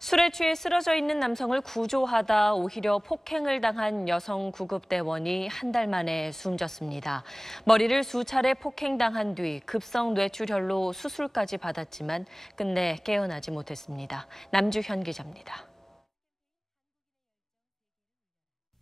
술에 취해 쓰러져 있는 남성을 구조하다 오히려 폭행을 당한 여성 구급대원이 한 달 만에 숨졌습니다. 머리를 수차례 폭행당한 뒤 급성 뇌출혈로 수술까지 받았지만 끝내 깨어나지 못했습니다. 남주현 기자입니다.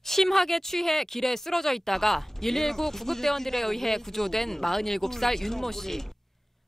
심하게 취해 길에 쓰러져 있다가 119 구급대원들에 의해 구조된 47살 윤모 씨.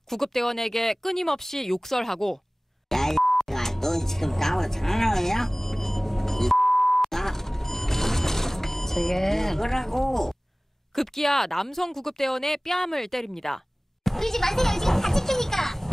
구급대원에게 끊임없이 욕설하고 야, 넌 지금 나와? 이. 지금 뭐라고? 급기야 남성 구급대원의 뺨을 때립니다. 우리 집 만세가 지금 다 찍히니까.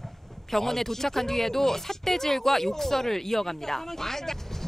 병원에 도착한 뒤에도 삿대질과 욕설을 이어갑니다.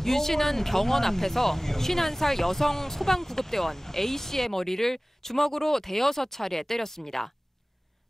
윤 씨는 병원 앞에서 51살 여성 소방구급대원 A씨의 머리를 주먹으로 대여섯 차례 때렸습니다.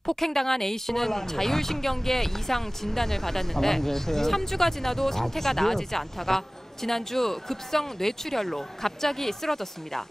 폭행당한 A씨는 자율신경계 이상 진단을 받았는데 3주가 지나도 상태가 나아지지 않다가 지난주 급성 뇌출혈로 갑자기 쓰러졌습니다.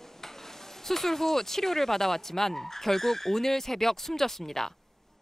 수술 후 치료를 받아왔지만 결국 오늘 새벽 숨졌습니다.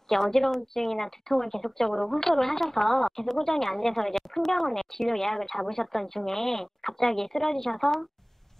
이제 어지러움증이나 두통을 계속적으로 호소를 하셔서 계속 호전이 안 돼서 이제 큰 병원에 진료 예약을 잡으셨던 중에 갑자기 쓰러지셔서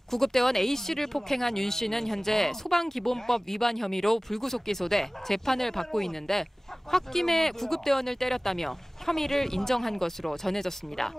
구급대원 A씨를 폭행한 윤 씨는 현재 소방기본법 위반 혐의로 불구속 기소돼 재판을 받고 있는데 홧김에 구급대원을 때렸다며 혐의를 인정한 것으로 전해졌습니다.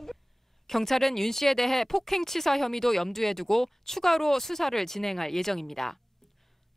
경찰은 윤 씨에 대해 폭행치사 혐의도 염두에 두고 추가로 수사를 진행할 예정입니다.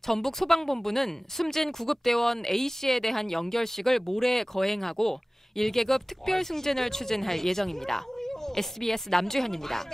전북 소방본부는 숨진 구급대원 A씨에 대한 연결식을 모레 거행하고 1계급 특별 승진을 추진할 예정입니다. SBS 남주현입니다.